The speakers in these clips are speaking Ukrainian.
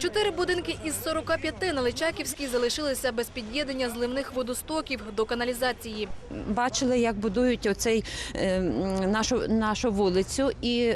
Чотири будинки із 45 на Личаківській залишилися без під'єднання зливних водостоків до каналізації. бачили, як будують оцей е, нашу, нашу вулицю, і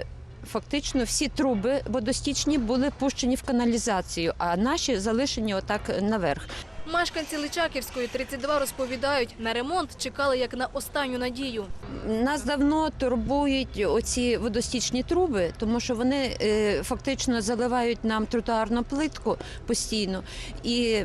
фактично всі труби водостічні були пущені в каналізацію, а наші залишені отак наверх. Мешканці Личаківської 32 розповідають, на ремонт чекали як на останню надію. Нас давно турбують оці водостічні труби, тому що вони е, фактично заливають нам тротуарну плитку постійно. І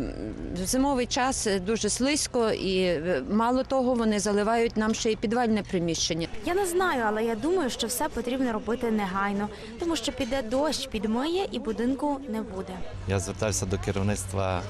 в зимовий час дуже слизько, і е, мало того, вони заливають нам ще й підвальне приміщення. Я не знаю, але я думаю, що все потрібно робити негайно, тому що піде дощ, підмиє і будинку не буде. Я звертався до керівництва,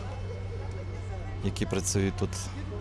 які працюють тут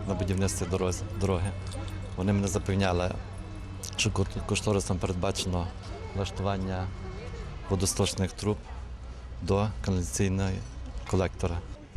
на будівництві дороги. Вони мене запевняли, що ко- кошторисом передбачено влаштування водосточних труб до каналізаційного колектора.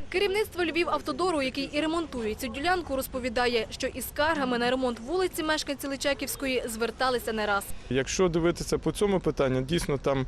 Керівництво Львівавтодору, який і ремонтує цю ділянку, розповідає, що із скаргами на ремонт вулиці мешканці Личаківської зверталися не раз. Якщо дивитися по цьому питанню, дійсно там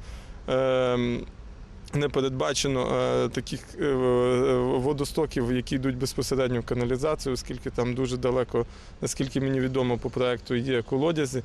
е, не передбачено е, таких е, водостоків, які йдуть безпосередньо в каналізацію, оскільки там дуже далеко, наскільки мені відомо по проекту, є колодязі.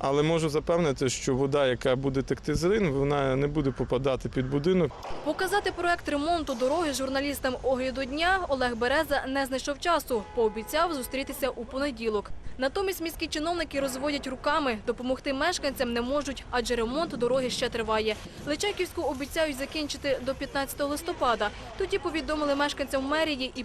Але можу запевнити, що вода, яка буде текти з рин, вона не буде попадати під будинок. Показати проект ремонту дороги журналістам огляду дня Олег Береза не знайшов часу. Пообіцяв зустрітися у понеділок. Натомість міські чиновники розводять руками, допомогти мешканцям не можуть, адже ремонт дороги ще триває. Личаківську обіцяють закінчити до 15 листопада. Тоді повідомили мешканцям мерії і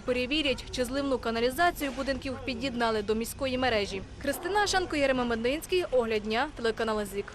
перевірять, чи зливну каналізацію будинків під'єднали до міської мережі. Христина Шанко, Єрема Мединський, огляд дня, телеканал ЗІК.